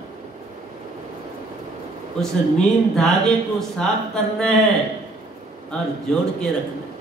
उस मीन धागे को साफ़ करना है और जोड़ के रखना है।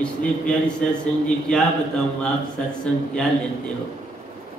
इसलिए प्यारी सत्संग जी, क्या बताऊँ, आप सत्संग क्या लेते हो?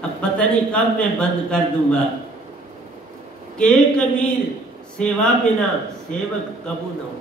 अब पता नहीं कब मैं बंद कर दूँगा। के कबीर सेवा बिना सेवक कबू न हो।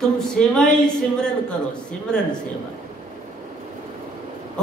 तुम सेवा ही सिमरन करो, सिमरन सेवा।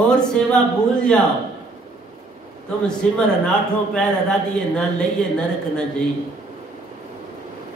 और सेवा भूल जाओ। तुम सिमरन आठों पैर राधिए न लइए नरक न जाइए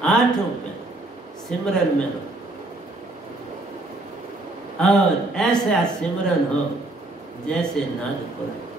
आठों पैर सिमरन में हो और ऐसा सिमरन हो जैसे नाद पुराण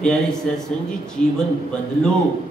प्यारी सत्संग जी, जीवन बदलो।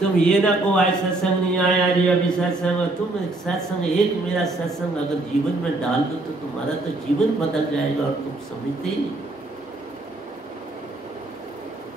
तुम ये ना को आए सत्संग नहीं आया जी अभी सत्संग तुम सत्संग, एक मेरा सत्संग अगर जीवन में डाल दो तो तुम्हारा तो जीवन बदल जाएगा और तुम समझते ही नहीं।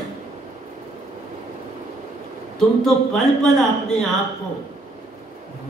तुम तो पल पल अपने आप को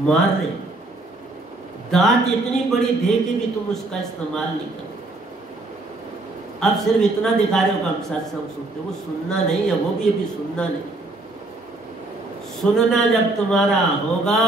मार रहे दांत इतनी बड़ी दे के भी तुम उसका इस्तेमाल नहीं कर अब सिर्फ़ इतना दिखा रहे हो हम सत्संग सुनते वो सुनना नहीं है, वो भी अभी सुनना नहीं। सुनना जब तुम्हारा होगा,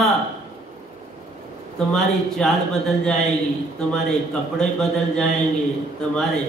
तुम्हारी चाल बदल जाएगी, तुम्हारे कपड़े बदल जाएँगे, तुम्हारे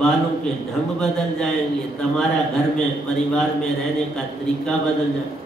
बालों के ढंग बदल जाएँगे, तुम्हारा घर में, परिवार में रहने का तरीका बदल जाए।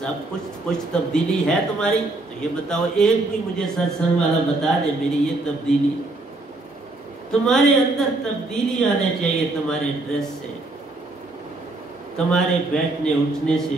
सब कुछ कुछ तब्दीली है तुम्हारी तो ये बताओ, एक भी मुझे सत्संग वाला बता दे, मेरी ये तब्दीली। तुम्हारे अंदर तब्दीली आने चाहिए तुम्हारे ड्रेस से, तुम्हारे बैठने, उठने से,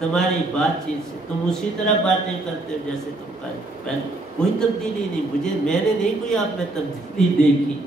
तुम्हारी बातचीत से। तुम उसी तरह बातें करते हो जैसे तुम पहले कोई तब्दीली नहीं। मुझे, मैंने नहीं कोई आप में तब्दीली देखी।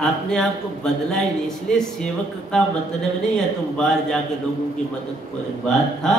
आपने आपको बदला ही नहीं। इसलिए सेवक का मतलब नहीं है तुम बाहर जाके लोगों की मदद को बात था।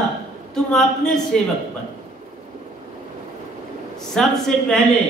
तुम अपने सेवक बन। सबसे पहले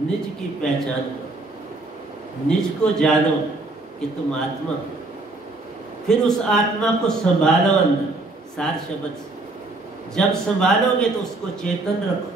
निज की पहचान करो। निज को जानो कि तुम आत्मा हो। फिर उस आत्मा को संभालो अंदर, सार शब्द से। जब संभालोगे तो उसको चेतन रखो।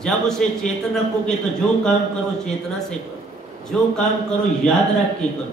जब उसे चेतन रखोगे तो जो काम करो, चेतना से करो। जो काम करो, याद रख के करो।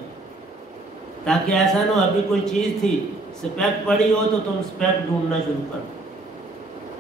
ताकि ऐसा ना अभी कोई चीज़ थी स्पेक्ट पड़ी हो तो तुम स्पेक्ट ढूंढना शुरू कर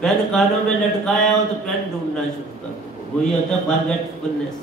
पेन कानों में लटकाया हो तो पेन ढूंढना शुरू कर दो वही होता है फॉरगेटफुलनेस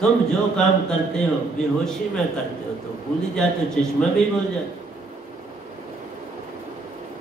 तुम जो काम करते हो, बेहोशी में करते हो तो भूल ही जाते हो, चश्मा भी भूल जाते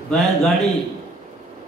बैलगाड़ी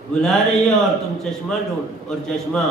बुला रही है और तुम चश्मा ढूंढ, और चश्मा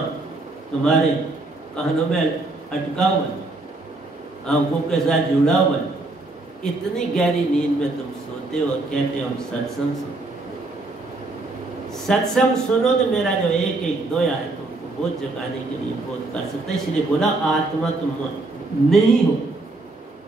तुम्हारे कानों में अटका हुआ है, आँखों के साथ जुड़ा हुआ है। इतनी गहरी नींद में तुम सोते हो और कहते हो सत्संग सुनो। सत्संग सुनो तो मेरा जो एक एक दो है बहुत जगाने के लिए बहुत कर सकते हैं। इसलिए बोला, आत्मा तुम नहीं हो।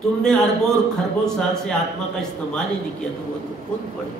तुमने अरबों और खरबों साल से आत्मा का इस्तेमाल ही नहीं किया तो वो तो खुद पड़े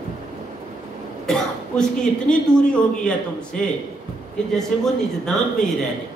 उसकी इतनी दूरी हो गई है तुमसे कि जैसे वो निजदाम में ही रह रहे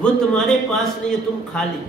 वो तुम्हारे पास नहीं है, तुम खाली।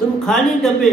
तुम खाली डब्बे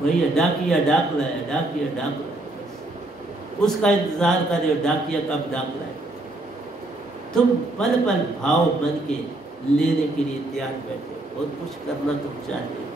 भैया डाकिया डाक लाया डाकिया डाक लाया उसका इंतज़ार करे डाकिया कब डाक लाए? तुम पल पल भाव बन के लेने के लिए तैयार बैठे और कुछ करना तुम चाहते हो।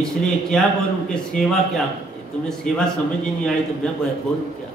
इसलिए क्या बोलूँ कि सेवा क्या तुम्हें सेवा समझ ही नहीं आई तो मैं बोलूँ क्या?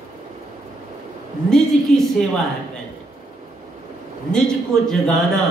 निज की सेवा है पहले। निज को जगाना,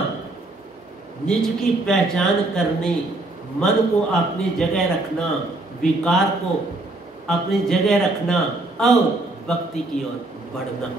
निज की पहचान करनी, मन को अपनी जगह रखना, विकार को अपनी जगह रखना और भक्ति की ओर बढ़ना।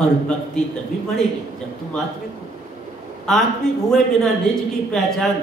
और भक्ति तभी बढ़ेगी जब तुम आत्मिक हो। आत्मिक हुए बिना निज की पहचान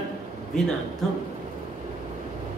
बिना तुम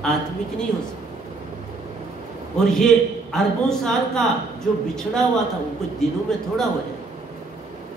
आत्मिक नहीं हो सकते। और ये अरबों साल का जो बिछड़ा हुआ था, वो कुछ दिनों में थोड़ा हो जाए।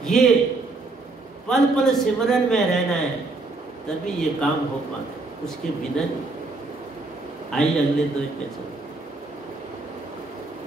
ये पल पल सिमरन में रहना है, तभी ये काम हो पाता। उसके बिना नहीं। आइए अगले दो पे चलो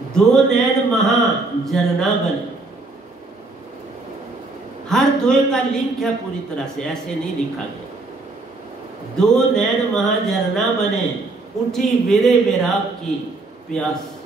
दो नैन महा झरना बने हर दो का लिंक है पूरी तरह से, ऐसे नहीं लिखा गया। दो नैन महाझरना बने, उठी वीरे विराग की प्यास।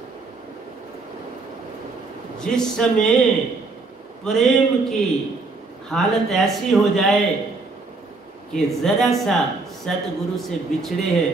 जिस समय प्रेम की हालत ऐसी हो जाए कि जरा सा सतगुरु से बिछड़े हैं,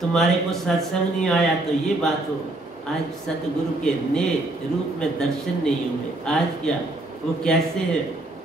तुम्हारे को सत्संग नहीं आया तो ये बात हो। आज सतगुरु के ने रूप में दर्शन नहीं हुए। आज क्या? वो कैसे है?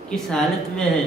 किस हालत में है?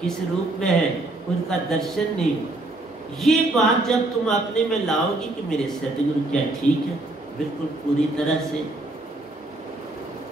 किस रूप में है? उनका दर्शन नहीं हुआ। ये बात जब तुम अपने में लाओगी कि मेरे सतगुरु क्या ठीक है? बिल्कुल पूरी तरह से।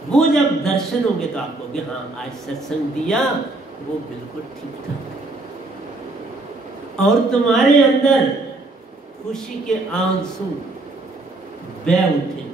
वो जब दर्शन होंगे तो आप कहोगे हाँ आज सत्संग दिया, वो बिल्कुल ठीक ठाक और तुम्हारे अंदर खुशी के आँसू बह उठे।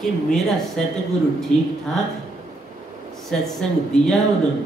कि मेरा सतगुरु ठीक ठाक सत्संग दिया उन्होंने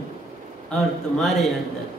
और तुम्हारे अंदर।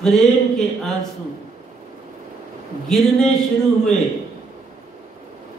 प्रेम के आँसू गिरने शुरू हुए।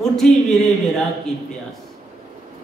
उठी वीरे विराग की प्यास।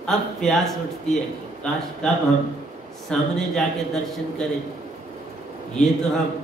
अब प्यास उठती है कि काश कब हम सामने जाके दर्शन करें। ये तो हम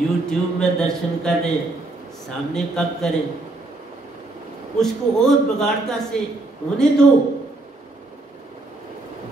YouTube में दर्शन कर रहे हैं। सामने कब करें? उसको और बगाड़ता से होने दो,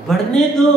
बढ़ने दो।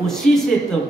उसी से तुम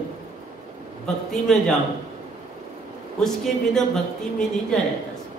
भक्ति में जाओ। उसके बिना भक्ति में नहीं जाया जा सकता।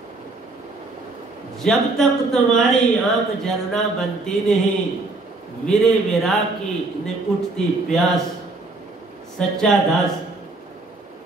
जब तक तुम्हारी आँख झरना बनती नहीं वीरे विराग की ने उठती प्यास, सच्चा दास,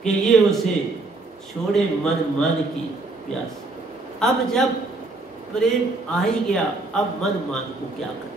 कि ये उसे छोड़े मन मान की प्यास। अब जब प्रेम आ ही गया, अब मन मान को क्या कर?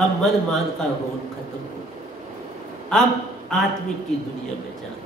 अब मन मान का रोल खत्म हो अब आत्मिक की दुनिया में जाना।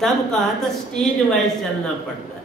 तब कहा था स्टेज वाइज चलना पड़ता है।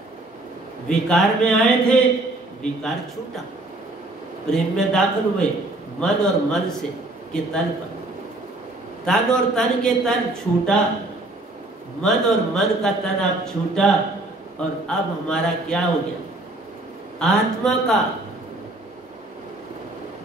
विकार में आए थे, विकार छूटा। प्रेम में दाखिल हुए, मन और मन से के तल पर। तन और तन के तन छूटा। मन और मन का तन अब छूटा। और अब हमारा क्या हो गया? आत्मा का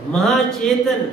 महाचेतन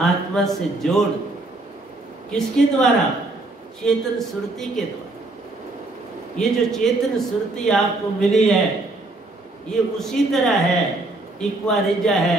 आत्मा से जोड़ किसके द्वारा? चेतन सुरति के द्वारा। ये जो चेतन सुरति आपको मिली है, ये उसी तरह है इक्वारिजा है।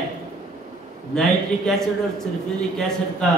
नाइट्रिक एसिड और सल्फ्यूरिक एसिड का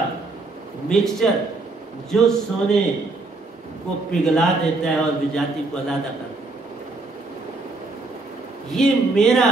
मिक्सचर जो सोने को पिघला देता है और विजाति को अलादा करता है। ये मेरा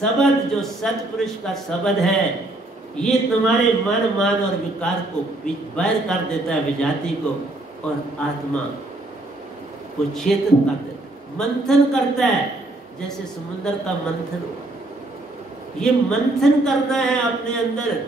शब्द जो सतपुरुष का शब्द है, ये तुम्हारे मन, मान और विकार को बैर कर देता है विजाति को और आत्मा को चेतन कर देता है। मंथन करता है, जैसे समुद्र का मंथन हुआ। ये मंथन करना है अपने अंदर,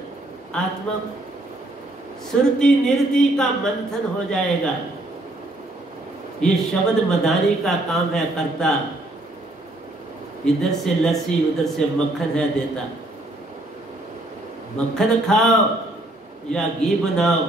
आत्मा सुरति निर्ति का मंथन हो जाएगा। ये शब्द मदानी का काम है, करता। इधर से लस्सी, उधर से मक्खन है, देता। मक्खन खाओ या घी बनाओ,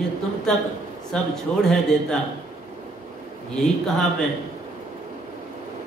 ये तुम तक सब छोड़ है, देता। यही कहा मैं।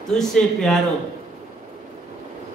तुझसे प्यारो।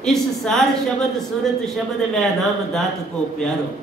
इस सार शब्द, सुरत शब्द, में नाम दात को प्यारो।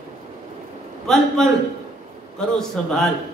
पल पल करो संभाल।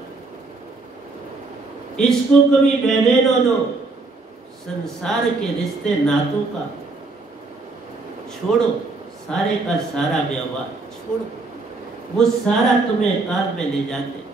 इसको कभी बहने लो। संसार के रिश्ते नातों का। छोड़ो, सारे का सारा व्यवहार छोड़ो। वो सारा तुम्हें काल में ले जाते।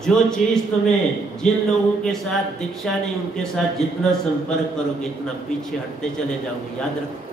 जो चीज़ तुम्हें जिन लोगों के साथ, दीक्षा नहीं उनके साथ जितना संपर्क करोगे, इतना पीछे हटते चले जाओगे। याद रखो।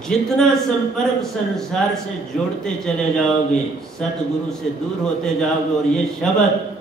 जितना संपर्क संसार से जोड़ते चले जाओगे सतगुरु से दूर होते जाओगे और ये शब्द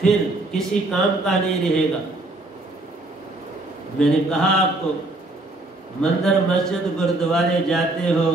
फिर किसी काम का नहीं रहेगा। मैंने कहा आपको, मंदिर मस्जिद गुरुद्वारे जाते हो,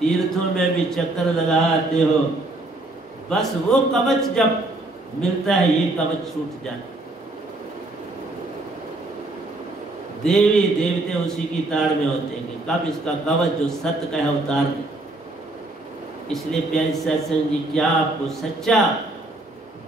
तीर्थों में भी चक्कर लगाते हो, बस वो कवच जब मिलता है, ये कवच छूट जाता देवी देवते उसी की ताड़ में होते हैं कब इसका कवच जो सत्य का है उतार दे। इसलिए प्यारी सत्संग जी, क्या आपको सच्चा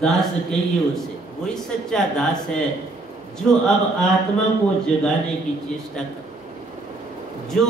दास कहिए उसे? वही सच्चा दास है जो अब आत्मा को जगाने की चेष्टा कर जो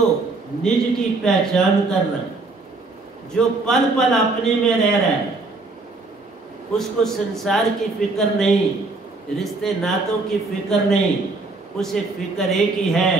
निज की पहचान कर रहा है, जो पल पल अपने में रह रहा है। उसको संसार की फ़िक्र नहीं, रिश्ते नातों की फ़िक्र नहीं उसे फ़िक्र एक ही है।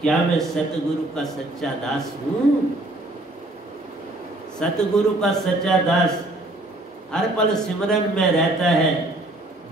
क्या मैं सतगुरु का सच्चा दास हूँ? सतगुरु का सच्चा दास हर पल सिमरन में रहता है।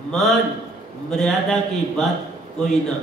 मान मर्यादा की बात कोई ना,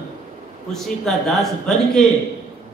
उसी का दास बन के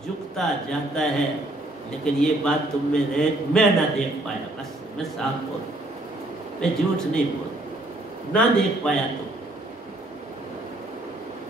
झुकता जाता है। लेकिन ये बात तुम में मैं ना देख पाया। बस मैं साफ़ बोल। मैं झूठ नहीं बोल, ना देख पाया तुम।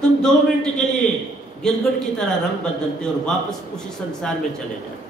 तुम दो मिनट के लिए गिरगट की तरह रंग बदलते और वापस उसी संसार में चले जाते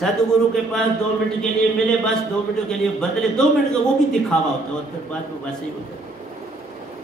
सदगुरु के पास दो मिनट के लिए मिले, बस दो मिनट के लिए बदले। दो मिनट का वो भी दिखावा होता है और फिर बाद में वैसे ही है।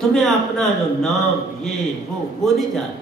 तुम्हें अपना जो नाम, ये, वो वो नहीं जाना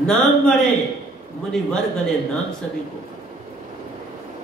नाम बड़े मुनि मुनिवर गले नाम सभी को।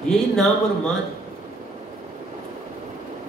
यही नाम और मान।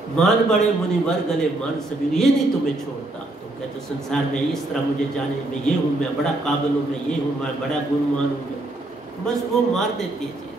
मान बड़े मुनि वर गले मान सभी ये नहीं तुम्हें छोड़ता। तुम कहते तो संसार में इस तरह मुझे जाने में ये हूँ, मैं बड़ा काबिल हूँ, मैं ये हूँ, मैं बड़ा गुणवान हूँ बस वो मार देती है चीज़।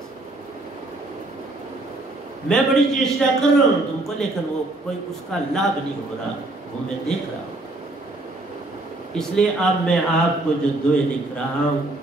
मैं बड़ी चेष्टा कर रहा हूँ तुमको, लेकिन वो कोई उसका लाभ नहीं हो रहा, वो मैं देख रहा हूँ। इसलिए अब मैं आपको जो दोए लिख रहा हूँ,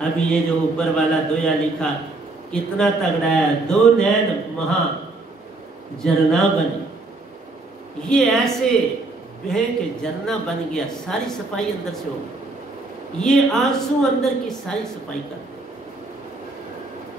अभी ये जो ऊपर वाला दोया लिखा, कितना तगड़ा है, दो नैन महा झरना बने। ये ऐसे बह के झरना बन गया, सारी सफ़ाई अंदर से हो गई। ये आँसू अंदर की सारी सफ़ाई कर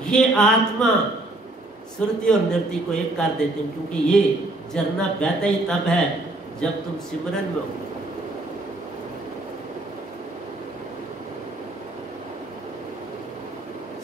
ये आत्मा सुरति और नृत्य को एक कर देते हैं, क्योंकि ये झरना बहता ही तब है जब तुम सिमरन में हो।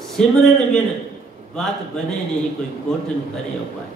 सिमरन बिन बात बने नहीं, कोई कोटन करे उपाय।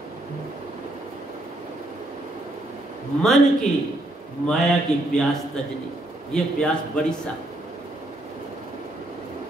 मन की माया की प्यास तजनी। ये प्यास बड़ी सा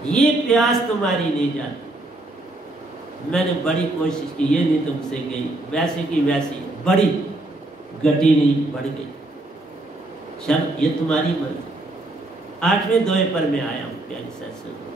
ये प्यास तुम्हारी नहीं जाती। मैंने बड़ी कोशिश की, ये नहीं तुमसे गई। वैसे की वैसी, बड़ी गटी नहीं, बढ़ गई। चल ये तुम्हारी मर्ज़ी। आठवें दोहे पर मैं आया हूँ, प्यारी सत्संग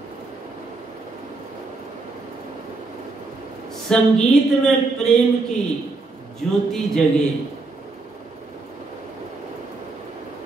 संगीत में प्रेम की ज्योति जगे।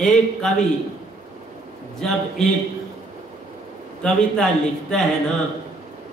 एक कवि, जब एक कविता लिखता है ना,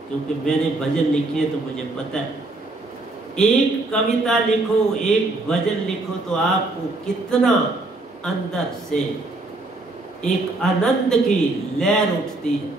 क्योंकि मैंने भजन लिखी है तो मुझे पता है। एक कविता लिखो, एक भजन लिखो तो आपको कितना अंदर से एक आनंद की लहर उठती है।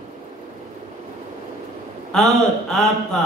और आपका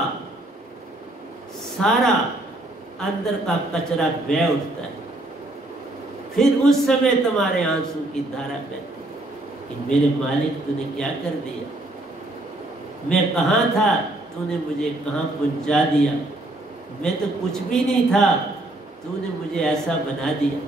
सारा अंदर का कचरा बह उठता है। फिर उस समय तुम्हारे आँसू की धारा बहती। कि मेरे मालिक, तूने क्या कर दिया? मैं कहा था? तूने मुझे कहाँ पहुँचा दिया? मैं तो कुछ भी नहीं था। तूने मुझे ऐसा बना दिया।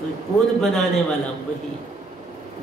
तो कौन बनाने वाला? वही।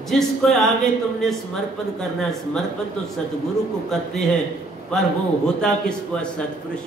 जिसको आगे तुमने समर्पण करना समर्पण तो सतगुरु को करते हैं, पर वो होता किसको? सतपुरुष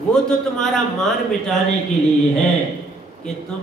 वो तो तुम्हारा मान मिटाने के लिए है। कि तुम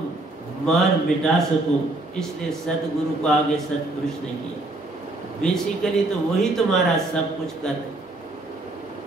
मान मिटा सको, इसलिए सतगुरु को आगे सतपुरुष ने किया बेसिकली तो वही तुम्हारा सब कुछ कर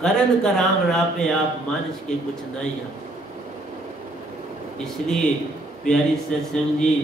करण कराम रापे आप मानस के कुछ नहीं आप इसलिए प्यारी सत्संग जी,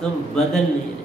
तुम बदल नहीं रहे।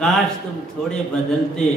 काश तुम थोड़े बदलते।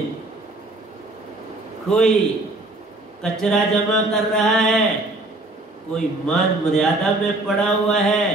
कोई कचरा जमा कर रहा है कोई मान मर्यादा में पड़ा हुआ है,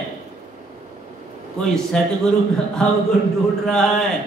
कोई सतगुरु में अवगुण ढूंढ रहा है,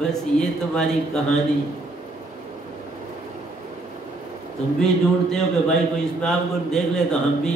बस ये तुम्हारी कहानी। तुम भी ढूंढते हो कि भाई कोई इसमें अवगुण देख ले तो हम भी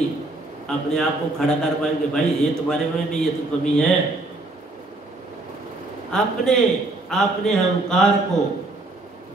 अपने आप को खड़ा कर पाएँगे। भाई, ये तुम्हारे में भी ये तो कमी है। अपने अपने अहंकार को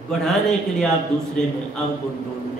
बढ़ाने के लिए आप दूसरे में अवगुण करें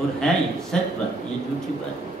और है ये, सच बात, ये झूठी बात है।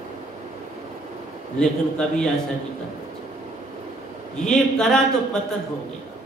लेकिन कभी ऐसा नहीं करना चाहिए। ये करा तो पतन हो गया।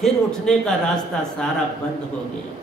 फिर उठने का रास्ता सारा बंद हो गया।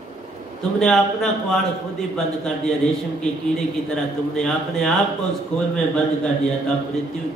तुमने अपना क्वाड़ खुद ही बंद कर दिया, रेशम के कीड़े की तरह तुमने अपने आप को उस खोल में बंद कर दिया था मृत्यु।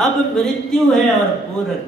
अब मृत्यु है और पूर्ण।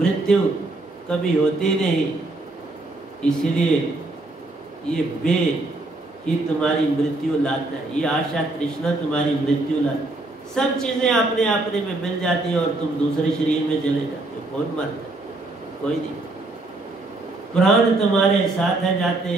मृत्यु कभी होती नहीं, इसलिए ये बे ही तुम्हारी मृत्यु लाता है। ये आशा तृष्णा तुम्हारी मृत्यु लाता है। सब चीज़ें अपने अपने में मिल जाती हैं और तुम दूसरे शरीर में चले जाते हो। कौन मरता है? कोई नहीं। प्राण तुम्हारे साथ है, जाते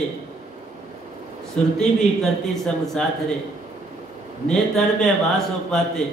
सुरती भी करती, सम साथ रे नेतर में वास हो पाते,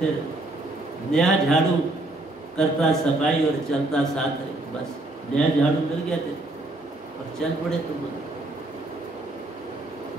फिर नया झाड़ू करता, सफ़ाई और चलता साथ रे बस, नया झाड़ू मिल गया और चल पड़े तुम।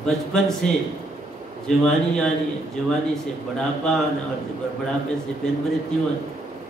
बचपन से जवानी आनी है, जवानी से बुढ़ापा आना और बुढ़ापे से फिर मृत्यु है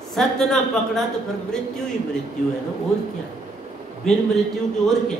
सत्य ना पकड़ा तो फिर मृत्यु ही मृत्यु है ना, और क्या? बिन मृत्यु की और क्या?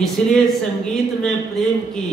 इसलिए संगीत में प्रेम की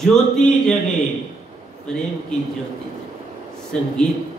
ज्योति जगे, प्रेम की ज्योति संगीत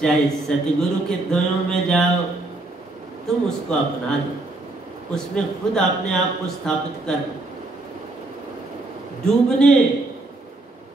चाहे सतगुरु के द्वयों में जाओ, तुम उसको अपना लो उसमें खुद अपने आप को स्थापित कर लो डूबने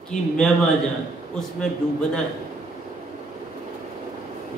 की महिमा जान, उसमें डूबना है।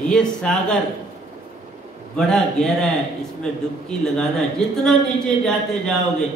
ये सागर बड़ा गहरा है, इसमें डुबकी लगाना। जितना नीचे जाते जाओगे,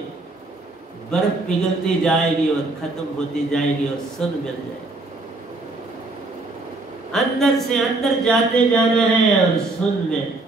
बर्फ़ पिघलती जाएगी और खत्म होती जाएगी और सुन मिल जाएगी। अंदर से अंदर जाते जाना है और सुन में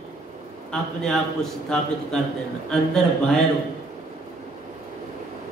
अपने आप को स्थापित कर देना। अंदर बाहर हो।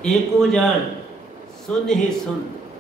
एको जान, सुन ही सुन,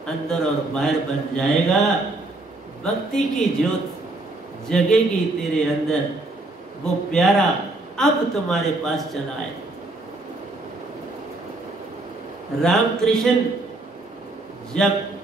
अंदर और बाहर बन जाएगा। भक्ति की ज्योत जगेगी तेरे अंदर। वो प्यारा अब तुम्हारे पास चला है रामकृष्ण जब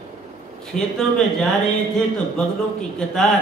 खेतों में जा रहे थे तो बगलों की कतार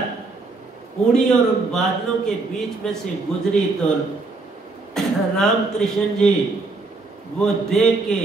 उड़ी और उन बादलों के बीच में से गुजरी तो रामकृष्ण जी, वो देख के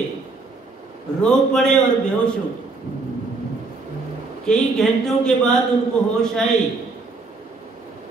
रो पड़े और बेहोश हो कई घंटों के बाद उनको होश आई।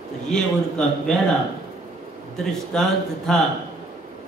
तो ये उनका पहला दृष्टांत था,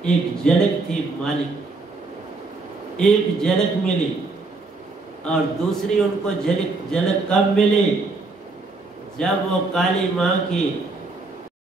एक झलक थी मालिक। एक झलक मिली। और दूसरी उनको झलक झलक कब मिली? जब वो काली माँ की